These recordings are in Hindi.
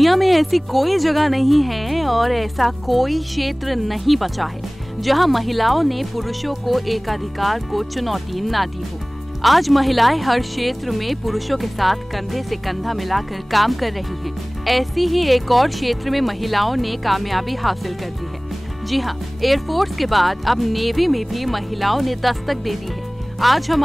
ऐसी कोई जगह नहीं है और ऐसा कोई क्षेत्र नहीं बचा है, जहाँ महिलाओं ने पुरुषों को एकाधिकार को चुनौती ना दी हो। आज महिलाएँ हर क्षेत्र में पुरुषों के साथ कंधे से कंधा मिलाकर काम कर रही हैं। ऐसी ही एक और क्षेत्र में महिलाओं ने कामयाबी हासिल कर दी है। जी हाँ एयरफोर्स के बाद अब नेवी में भी महिलाओं ने दस्तक दे दी है। आज हम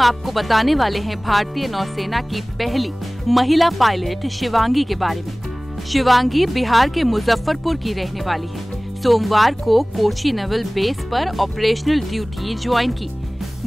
आपको बताने वाले हैं भारतीय नौसेना की पहली महिला पायलट शिवांगी के बारे में। शिवांगी बिहार के मुजफ्फरपुर की रहने वाली है। सोमवार को कोची नेवल बेस पर ऑपरेशनल ड्यूटी ज्वाइन की।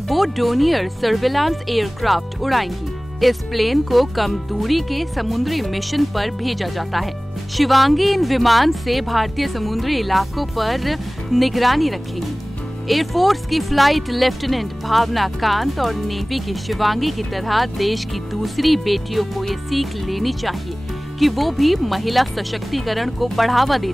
वो डोनियर सर्विलांस एयरक्राफ्ट उड़ाएँगी। इस प्लेन को कम दूरी के समुद्री मिशन पर भेजा जाता है। शिवांगी इन विमान से भारतीय समुद्री इलाकों पर निगरानी रखेंगी। एयरफोर्स की फ़्लाइट लेफ्टिनेंट भावना कांत और नेवी की शिवांगी की तरह देश की दूसरी बेटियों को ये सीख लेनी चाहिए। कि वो भी महिला सशक्तिकरण को बढ़ावा दे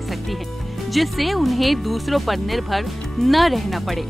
सकती हैं, जिससे उन्हें दूसरों पर निर्भर न रहना पड़े।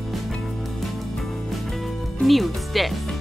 News desk.